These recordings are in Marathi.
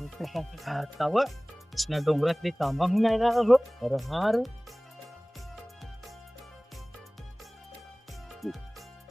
तव कृष्णा डोंगरातली कामाहून नाही ना हो अरे हा रे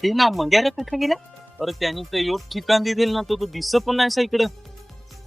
ते ना मंग्यारे कुठे गेला अरे त्यांनी तर योट ठिकाण दिलेलं ना तो तो दिसत पण नाही इकडं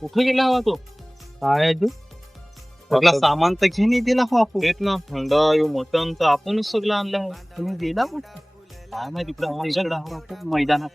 कुठे गेला हवा तो काय तू सगळा सामान तर घेणे दिला हो आपण येत ना थंडा यो मटन तर आपणच सगळं आणलं आहे तुम्ही दिला कुठं? काय माहिती इकडं हवा मैदानात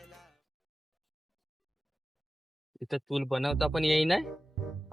तिथं चूल बनवता पण येईना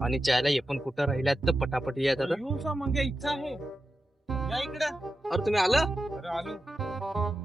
आणि चायला हे पण कुठं राहिल्यात तर पटापट यो सा मंग्या इथं आहे. या इकडं. अरे तुम्ही आलं? अरे आलो.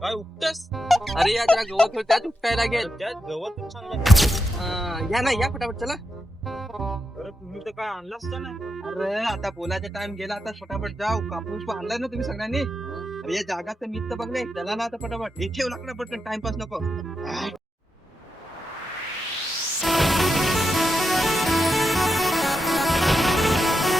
काय उपटस अरे या जरा गवत होतं, त्यात उपटायला लागेल त्यात गवत अं, या ना या पटापट चला. अरे तुम्ही तर काय आणलं असतं ना अरे आता बोलायचा टाइम गेला आता फटाफट जाऊ. कापूस आणलाय ना तुम्ही सगळ्यांनी? अरे या जागा तर मीच तर बघले चला ना आता फटाफट हे ठेव लागणार पटकन टाइमपास नको.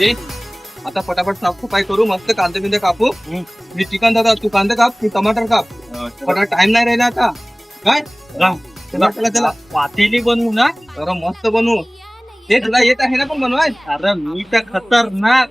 ए, आता फटाफट साफसफाई करू मस्त कांदे बिंदे कापू. मी चिकन दादा तू कांदे काप तू टमाटर काप. फटाफट टाइम नाही राहिला आता. काय? चला चला चला. पातेली बनवू ना. अरे मस्त बनवू. ते तुला येत आहे ना पण बनवाय अरे मी तर खतरनाक.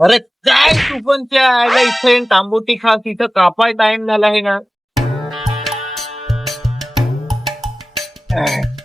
अरे काय तू पण त्या आयला इथे येऊन तांबोटी खा इथं कापाय टाइम झाला आहे ना.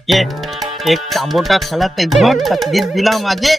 ये एक तांबोटा खाला ते घट तकलीफ दिला माझे.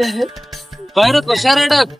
काय रे कशा रेडक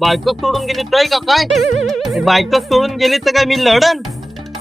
बायको सोडून गेली तर का काय? बायको सोडून गेली तर काय मी लढन?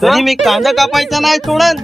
तरी मी कांदा कापायचा नाही सोडन?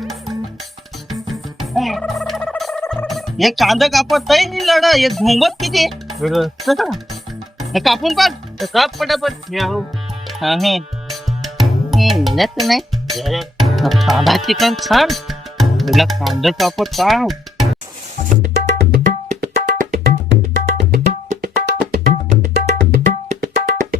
हे कांदा कापत नाही मी लढ हे झोंबत किती? हे कापून पाड काप पटापट. नाही. कांदा चिकन छान. तुला कांदा कापत सांग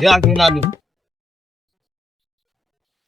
घ्या घेऊन आलो.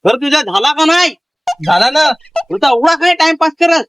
तर तुझ्या झाला का नाही? झाला ना. तुझा एवढा काय टाइमपास करत?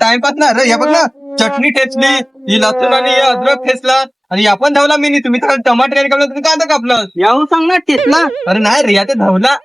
टाइमपास ना. अरे हे बघ ना. चटणी ठेचली ही लसूण आणि हे अद्रक ठेचला. आणि आपण धावला मी नाही तुम्ही तर टमाटर आणि कापलं तुम्ही कांदा कापलं? याहू सांग ना टेसला अरे नाही रिया ते धावला.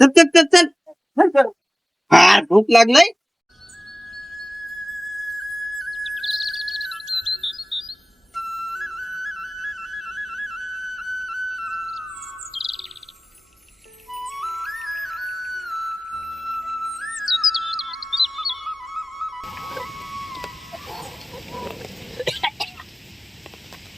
चल चल चल चल. चल चल. हा भूक लागलंय.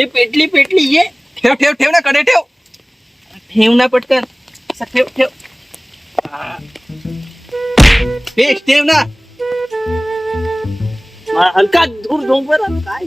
ए पेटली पेटली ये. ठेव ठेव ठेव ना कडे ठेव. ठेव ना पटकन. असं ठेव ठेव. ठेव ना. हा, हलका दूर बरं काय?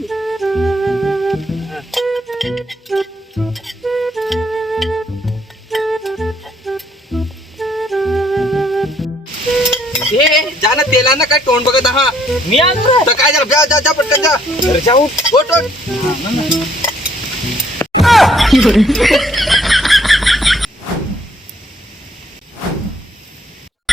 ए जा ना तेला ना काय तोंड बघत आहा मी आलो रे. तर काय जरा जा जा जा पटकन जा. जाऊ ओट ओट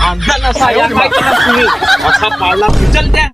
आमचा नसा या काय केला तुम्ही. असा पाडला उचल त्या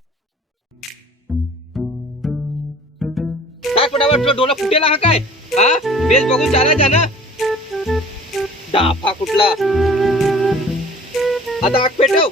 काय डोळा फुटेला हा? काय हा बेस बघून चालायचा ना? डाफा कुठला? आता आग पेटव.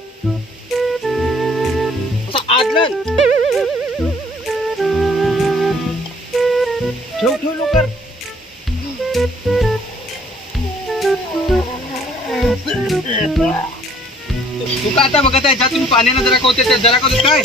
आहे ज्या तुम्ही पाण्यानं जरा कवते ते जरा कवते काय?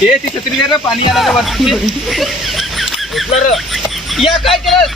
हे ती छत्री रे पाणी आला वरती. या काय केलं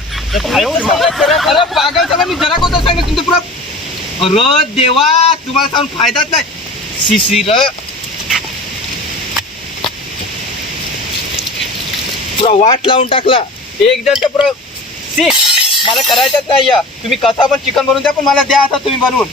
अरे पागल चला मी जरा कोणतं सांगितलं तुमचं पुरा. र देवा तुम्हाला सांगून फायदाच नाही. शिशिर पुरा वाट लावून टाकला. एक जण तर पुरा. सी मला करायचंच नाही या तुम्ही कसा पण चिकन बनवून द्या पण मला द्या आता तुम्ही बनवून.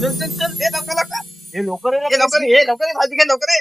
चल, चल, चल. ए, लवकर, लवकर. हे लवकर लवकर ये, लवकर ये, भाजी घे लवकर ये.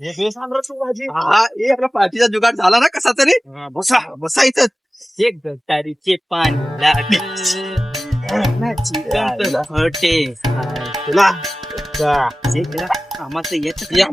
हे बेस तू भाजी. हा हे आपला पार्टीचा जुगाड झाला ना कसा तरी. हा, बसा. बसा इथं. एक गटारीचे लाटे चिकन तर हटे तुला आम्हाला येत या,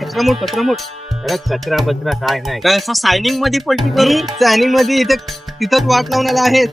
कचरा मोड कचरा मोड अरे कचरा बचरा काय नाही. काय असं सायनिंगमध्ये पलटी करू? चायनिंगमध्ये इथे तिथंच वाट लावून आला आहे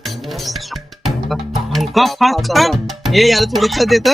हे याला थोडस देत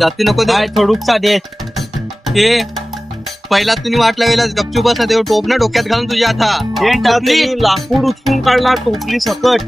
जास्ती नको दे काय थोडूकचा दे. हे पहिला तुम्ही वाट लावायला गपचूप बसा तेव्हा टोप ना डोक्यात घालून तुझ्या आता. हे टाकली. लाकूड उचलून काढला टोपली सकट.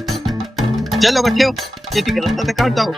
चल लवकर ठेव. ते तिकडे काढ जाऊ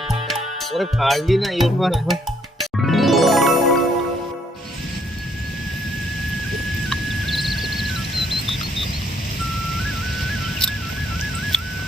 अरे काढली ना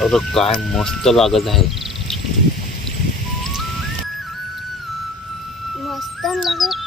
अरे काय मस्त लागत आहे. मस्त लागत.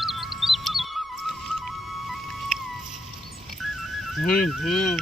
हम्म हम्म.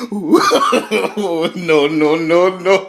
Oh, no, no, no, no.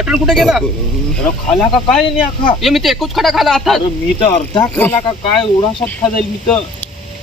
मटण कुठे गेला? अरे खाला का काय नाही आखा? हे मी ते एकूच खडा खाला आता अरे मी तर अर्धा खाला का काय एवढासाच खा जाईल मी तर.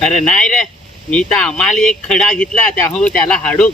अरे नाही रे मी तर आम्हाला एक खडा घेतला त्यामुळे त्याला हाडू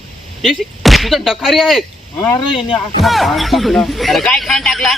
हे शी- तुझा डखारी आहे. अरे याने आखा खाण टाकला. अरे काय खाण टाकला?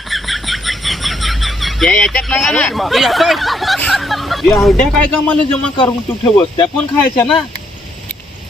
या याच्यात नका ना. हे असं आहे. या अर्ध्या काय कामाला जमा करून तू ठेवस त्या पण खायच्या ना?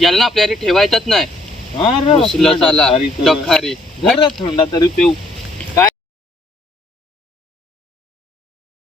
याला ना आपल्या ठेवायचंच नाही. अरे उचलत आला डखारी तर. घर थंडा तरी पेऊ.